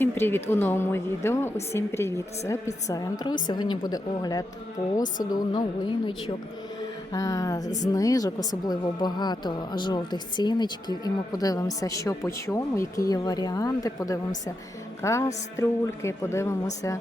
Усім привіт у новому відео. Усім привіт з епіцентру. Сьогодні буде огляд посуду, новиночок, е, знижок, особливо багато жовтих ціночків. І ми подивимося, що по чому, які є варіанти. Подивимося каструльки, подивимося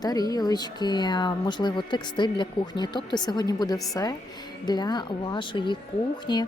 тарілочки, можливо, текстиль для кухні. Тобто сьогодні буде все для вашої кухні.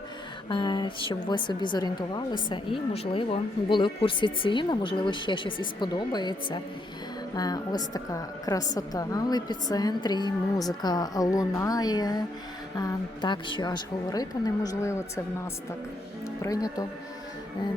Е, щоб ви собі зорієнтувалися і, можливо, були в курсі цін, можливо, ще щось і сподобається. Е, Ось така красота в епіцентрі, музика лунає, е, так що аж говорити неможливо. Це в нас так прийнято.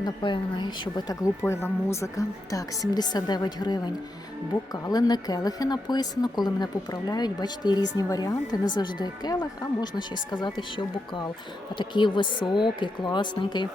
Напевно, щоб так лупила музика. Так, 79 гривень. Бокали, не келихи написано. Коли мене поправляють, бачите, різні варіанти. Не завжди келих, а можна ще сказати, що бокал. А такий високий, класненький.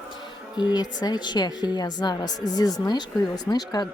І це Чехія зараз зі знижкою. Знижка е,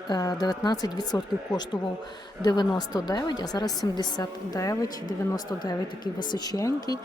19% коштував 99, а зараз 79,99 такий височенький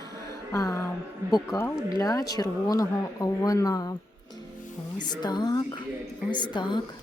бокал для червоного вина. Ось так, ось так.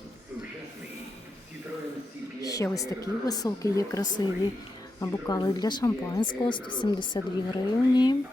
Ще ось такі високі є красиві бокали для шампанського 172 гривні.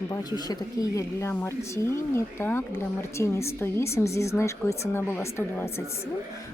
Бачу, ще такі є для Мартіні. Так, для Мартіні 108. Зі знижкою ціна була 127,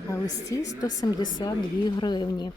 а ось ці 172 гривні.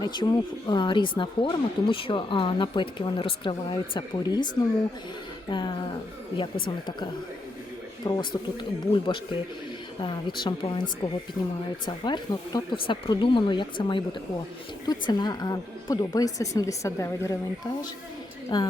А чому е, різна форма? Тому що е, напитки вони розкриваються по-різному. Е, Якось вони така просто тут бульбашки від шампанського піднімаються вверх. Ну, тобто все продумано, як це має бути. О, тут ціна подобається 79 гривень теж.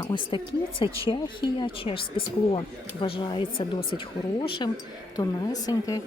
Ось такі це Чехія, чешське скло вважається досить хорошим, тонесеньке.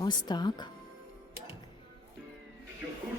Ось так.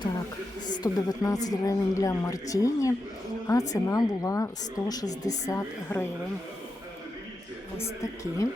Так, 119 гривень для Мартіні, а ціна була 160 гривень. Ось такі.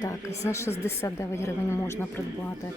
Так, за 69 гривень можна придбати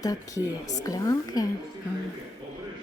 такі склянки.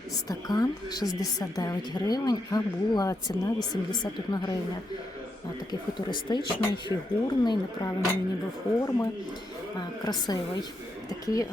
Стакан 69 гривень, а була ціна 81 гривня. Такий футуристичний, фігурний, неправильної ніби форми, красивий. Такі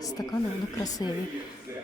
стакани вони красиві.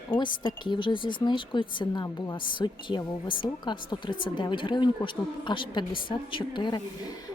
Ось такі вже зі знижкою. Ціна була суттєво висока, 139 гривень, коштував аж 54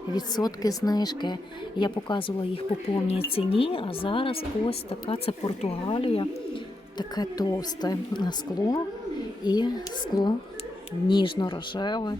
відсотки знижки. Я показувала їх по повній ціні, а зараз ось така це Португалія, таке товсте скло і скло ніжно-рожеве.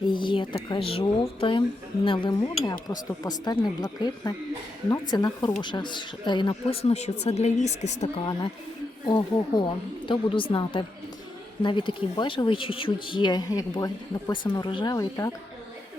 Є таке жовте, не лимонне, а просто пастельне, блакитне. Ну, ціна хороша. Е, І написано, що це для віскі стакани. Ого-го, то буду знати. Навіть такий бежевий чуть-чуть є, якби написано рожевий, так?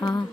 А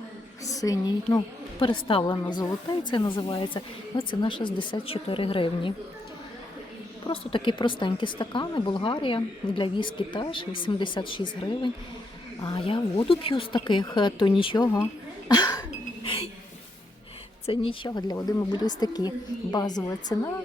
синій, ну, переставлено золотий, це називається. Ну, ціна 64 гривні. Просто такі простенькі стакани, Болгарія, для віскі теж 86 гривень. А я воду п'ю з таких, то нічого. Це нічого для води, мабуть, ось такі базова ціна.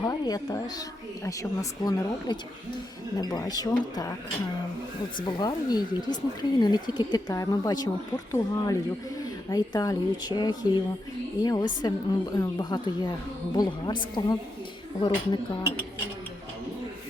Болгарія теж. А що в нас скло не роблять? Не бачу. Так, от з Болгарії є різні країни, не тільки Китай. Ми бачимо Португалію, Італію, Чехію. І ось м, багато є болгарського виробника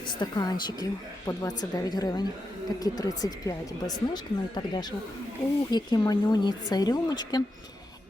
стаканчиків по 29 гривень. Такі 35 без знижки, ну і так дешево. Ух, які манюні це рюмочки.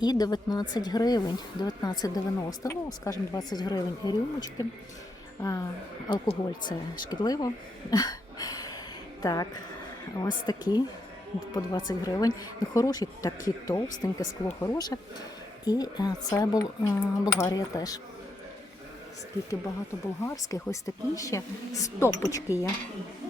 І 19 гривень, 19,90, ну, скажімо, 20 гривень і рюмочки. А, алкоголь це шкідливо. Так, ось такі по 20 гривень. Ну, хороші, такі товстеньке, скло хороше. І е, це Бол- е, Болгарія теж. Скільки багато болгарських, ось такі ще стопочки є.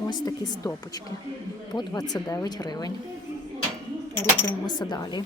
Ось такі стопочки по 29 гривень. Рухаємося далі.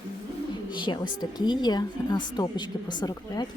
Ще ось такі є а, стопочки по 45.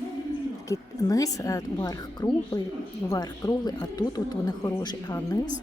Такий низ, е, верх круглий, верх круглий, а тут от вони хороші, а низ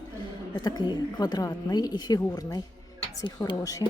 е, такий квадратний і фігурний. Ці хороші.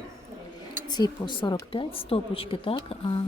Ці по 45 стопочки, так? А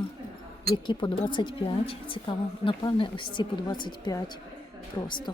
які по 25. Цікаво. Напевне, ось ці по 25 просто.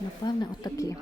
Напевне, отакі.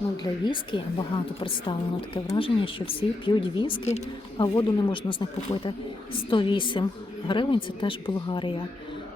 Ну, для віскі багато представлено таке враження, що всі п'ють віскі, а воду не можна з них попити. 108 гривень це теж Болгарія.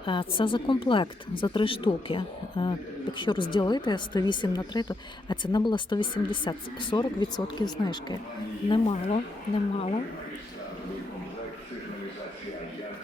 Е, Це за комплект, за три штуки. Е, Якщо розділити 108 на 3, то а ціна була 180, 40% знижки. Немало, немало.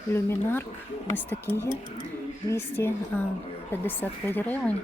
Люмінар ось такі є. 255 гривень.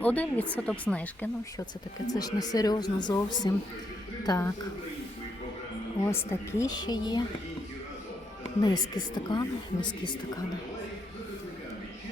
Один відсоток знижки. Ну що це таке? Це ж не серйозно зовсім. Так. Ось такі ще є. Низькі стакани, низькі стакани.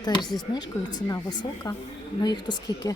Теж зі знижкою ціна висока. Ну їх то скільки?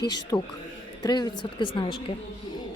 6 штук. 3% знижки.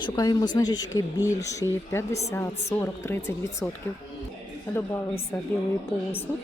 Шукаємо знижечки більші, 50, 40, 30%. Додався білий посуд.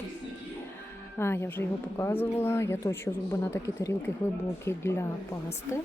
А, я вже його показувала. Я точу зуби на такі тарілки глибокі для пасти.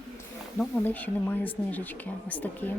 Ну, у них ще немає знижечки. Ось такі.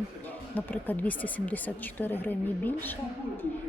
Наприклад, 274 гривні більше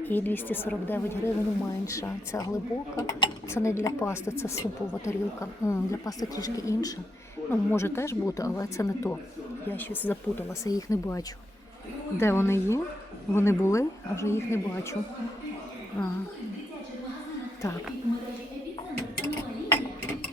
і 249 гривень менша. Ця глибока. Це не для пасти, це супова тарілка. Для пасти трішки інша. Ну, може теж бути, але це не то. Я щось запуталася, їх не бачу. Де вони є? Вони були, а вже їх не бачу. Ага. Так.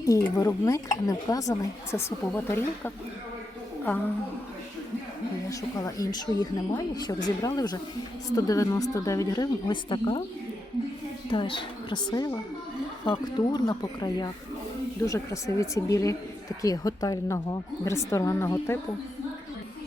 І виробник не вказаний, це супова тарілка. А я шукала іншу, їх немає. Що розібрали вже 199 гривень. Ось така. Теж красива, фактурна по краях. Дуже красиві ці білі такі готельного ресторанного типу.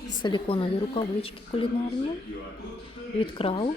Силіконові рукавички кулінарні від Крауф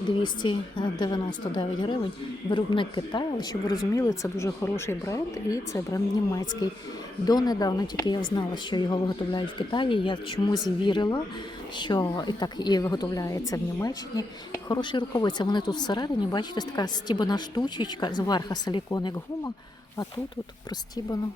299 гривень. Виробник Китаю, але щоб ви розуміли, це дуже хороший бренд і це бренд німецький. Донедавна тільки я знала, що його виготовляють в Китаї. Я чомусь вірила, що і так і виготовляється в Німеччині. Хороші рукавиці. Вони тут всередині, бачите, така стібана штучечка, зверху силікон як гума, а тут от простібано,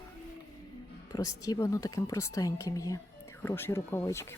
простібано таким простеньким є. Хороші рукавички.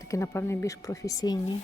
Такі, напевне, більш професійні.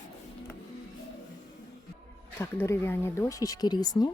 Так, дерев'яні дощечки різні.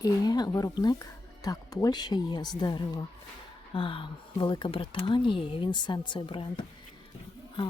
І виробник, так, Польща є з дерева. А, Велика Британія, Вінсент цей бренд. А,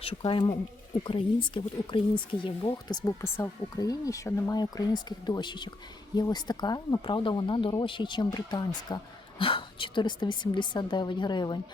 шукаємо українське. От українське є, бо хтось був писав в Україні, що немає українських дощечок. Є ось така, ну правда, вона дорожча, ніж британська. 489 гривень.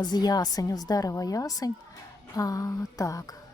З ясеню, з дерева ясень. А, так,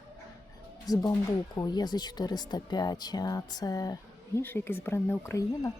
з бамбуку є за 405. Це інший якийсь бренд не Україна.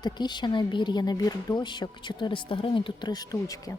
Такий ще набір, є набір дощок, 400 гривень, тут три штучки.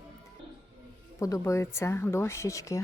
Подобаються дощечки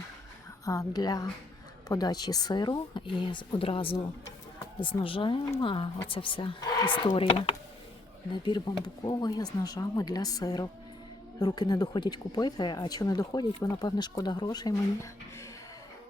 для подачі сиру і одразу з ножем. Оця вся історія. Набір бамбуковий з ножами для сиру. Руки не доходять купити, а що не доходять, бо напевне шкода грошей мені.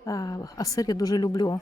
А, а сир я дуже люблю.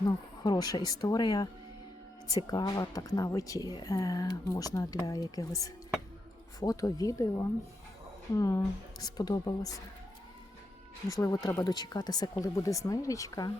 Ну, хороша історія, цікава, так навіть е, можна для якогось фото, відео. М, сподобалося. Можливо, треба дочекатися, коли буде знижечка.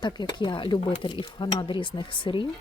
Так як я любитель і фанат різних сирів,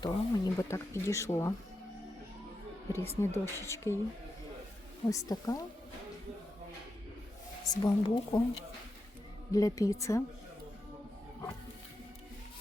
то мені би так підійшло. Різні дощечки. Ось така з бамбуку для піци.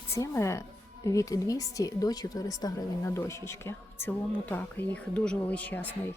Ціни від 200 до 400 гривень на дощечки. В цілому так, їх дуже величезний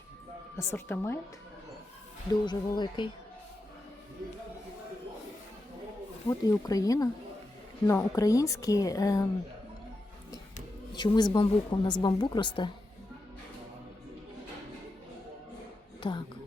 асортимент, дуже великий. От і Україна. Ну, українські ем, чомусь з бамбуку. У нас бамбук росте. Так.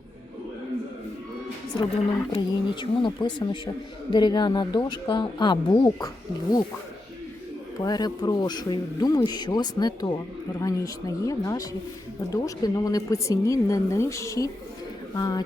Зроблено в Україні. Чому написано, що дерев'яна дошка. А, бук. Бук. Перепрошую. Думаю, щось не то. Органічно є наші дошки, але вони по ціні не нижчі,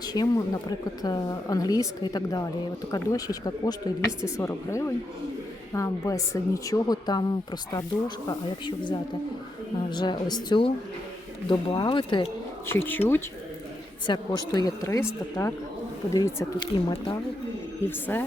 чим, наприклад, е, англійська і так далі. От така дощечка коштує 240 гривень. Без нічого там проста дошка. А якщо взяти вже ось цю, додати чуть-чуть, ця коштує 300, так? Подивіться, тут і метал, і все.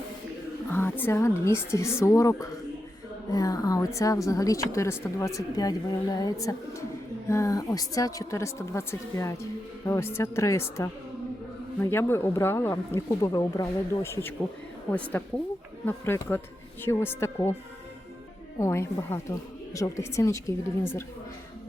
А ця 240. Е, А оця взагалі 425 виявляється. Е, Ось ця 425, а ось ця 300. Ну я би обрала, яку би ви обрали дощечку? Ось таку, наприклад, чи ось таку. Ой, багато жовтих ціночків від Вінзер.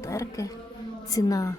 Терки. Ціна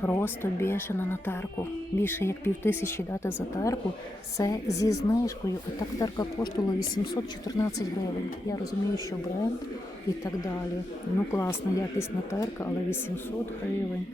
просто бешена на терку. Більше як пів тисячі дати за терку. Це зі знижкою. А так терка коштувала 814 гривень. Я розумію, що бренд і так далі. Ну, класна, якісна терка, але 800 гривень.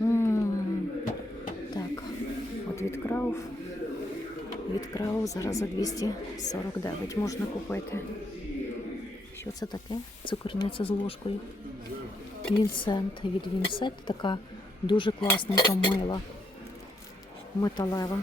М, Так, от від Крауф. Від Крауф зараз за 249 можна купити. Що це таке? Цукерниця з ложкою. Вінсент від Вінсент така дуже класненька мила. Металева.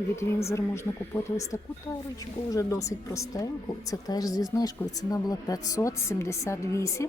Від Вінзер можна купити ось таку тарочку, вже досить простеньку. Це теж зі знижкою. Ціна була 578,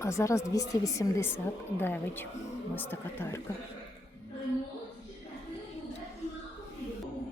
а зараз 289. Ось така тарка.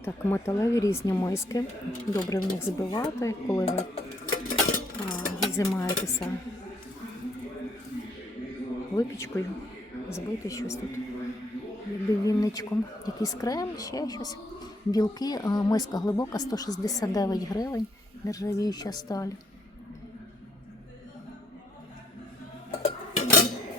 Так, металеві різні миски. Добре в них збивати, коли ви займаєтеся випічкою, збити щось тут. Вінничком. Якийсь крем, ще щось. Білки, а, миска глибока 169 гривень, нержавіюча сталь.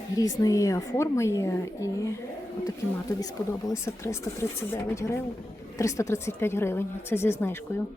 Різної форми є і отакі матові сподобалися 339 гривень. 335 гривень. Це зі знижкою.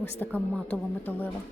Ось така матова металева.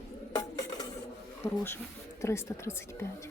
Хороша. 335.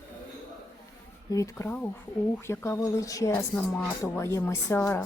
Від Крауф. Ух, яка величезна матова є масяра.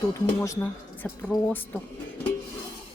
Тут можна. Це просто.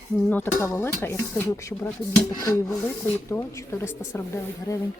Ну, така велика, як скажу, якщо брати для такої великої, то 449 гривень.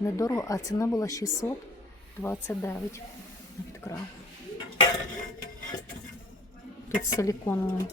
Недорого, а ціна була 629 від Крауф. Тут з силіконовим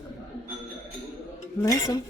низом.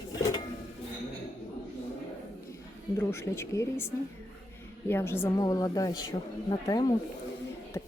Друшлячки різні. Я вже замовила дещо на тему. Так,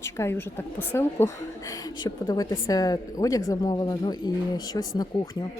чекаю вже так посилку, щоб подивитися, одяг замовила, ну і щось на кухню.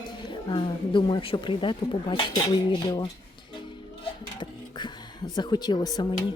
Думаю, якщо прийде, то побачите у відео. Так, захотілося мені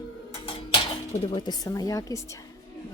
подивитися на якість.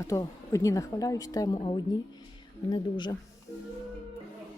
А то одні нахваляють тему, а одні не дуже.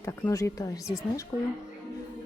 Так, ножі теж зі знижкою.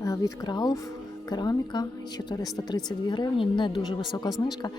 Від Крауф кераміка 432 гривні, не дуже висока знижка,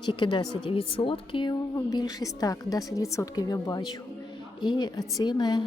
тільки 10% більшість. Так, 10% я бачу. І ціни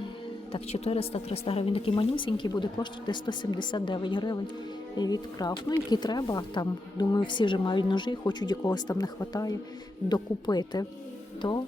так, 400-300 гривень. Такий манюсінький буде коштувати 179 гривень від Крауф. Ну, які треба, там, думаю, всі вже мають ножі, хочуть якогось там не вистачає докупити. То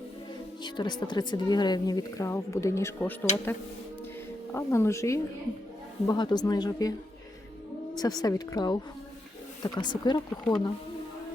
432 гривні від Крауф буде ніж коштувати. А на ножі багато знижок є. Це все від. Така сокира кухона.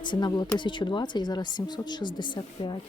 Ціна була 1020, зараз 765.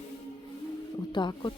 Отак от.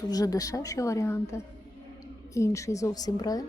Тут вже дешевші варіанти. Інший зовсім бренд.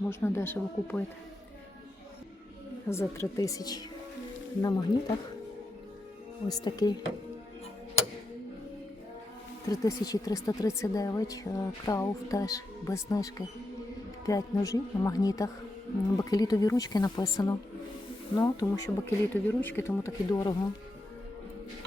Можна дешево купити. За 3000 на магнітах. Ось такий 3339 е, крауф теж без знижки. 5 ножів на магнітах. Бакелітові ручки написано. Ну, тому що бакелітові ручки, тому так і дорого.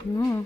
Ну,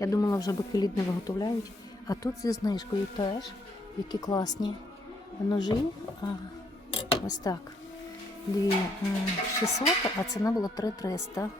я думала, вже бакеліт не виготовляють. А тут зі знижкою теж, які класні ножі. А, ось так. 2600, а ціна була 3300.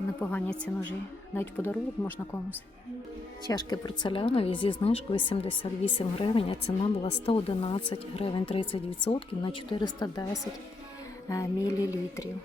Непогані ці ножі. Навіть подарунок можна комусь. Чашки порцелянові зі знижкою 78 гривень, а ціна була 111 гривень 30% на 410 е, мілілітрів.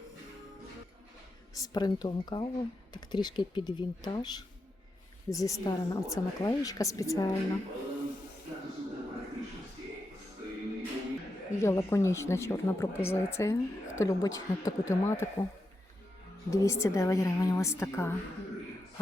З принтом кави, так трішки під вінтаж. Зі старена оця наклеєчка спеціальна. Є лаконічна чорна пропозиція. Хто любить таку тематику, 209 гривень ось така.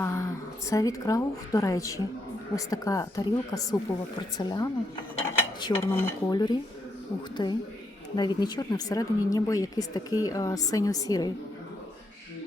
А це від Крауф, до речі, ось така тарілка супова порцеляна в чорному кольорі. Ух ти. Навіть не чорний, всередині ніби якийсь такий а, синьо-сірий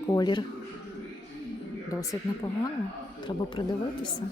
колір. Досить непогано. Треба придивитися.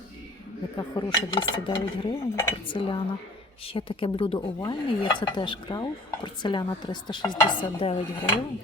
Яка хороша 209 гривень порцеляна. Ще таке блюдо овальне є, це теж крауф. Порцеляна 369 гривень.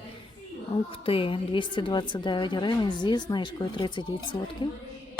Ух ти, 229 гривень зі знижкою 30%.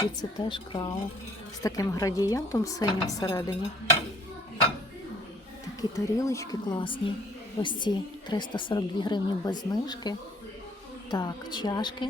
І це теж крауф. З таким градієнтом синім всередині. Такі тарілочки класні. Ось ці 342 гривні без знижки. Так, чашки.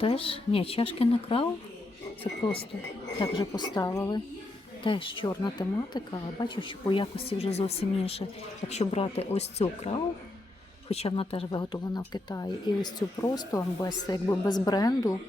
Теж, ні, чашки на крав. Це просто так вже поставили. Теж чорна тематика, бачу, що по якості вже зовсім інше. Якщо брати ось цю крав, хоча вона теж виготовлена в Китаї, і ось цю просто без, якби без бренду,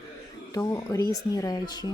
то різні речі.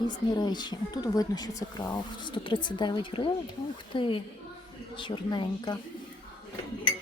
Різні речі. Тут видно, що це крав. 139 гривень. Ух ти, чорненька.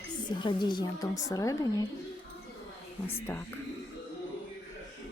З градієнтом всередині. Ось так.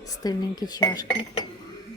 Стильненькі чашки.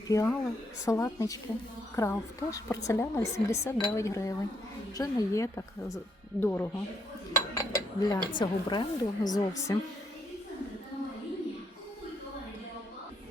Піали, салатнички, крав. Теж порцеляна 89 гривень. Вже не є так дорого для цього бренду зовсім.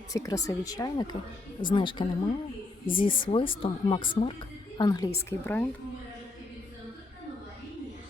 Ці красиві чайники, знижки немає. Зі свистом Max Mark, англійський бренд.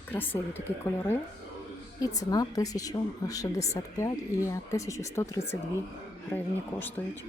Красиві такі кольори. І ціна 1065 і 1132 гривні коштують.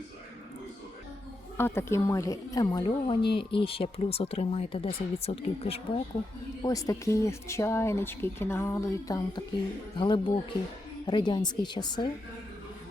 А такі милі емальовані і ще плюс отримаєте 10% кешбеку. Ось такі чайнички, які нагадують там такі глибокі радянські часи.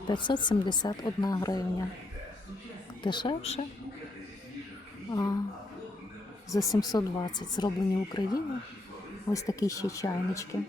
571 гривня. Дешевше. А, за 720 зроблені в Україні. Ось такі ще чайнички.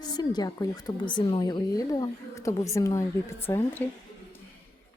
Всім дякую, хто був зі мною у відео, хто був зі мною в епіцентрі.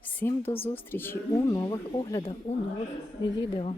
Всім до зустрічі у нових оглядах, у нових відео.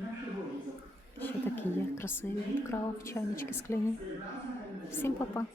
Ще такі є красиві відкрав чайнички скляні. Всім па-па!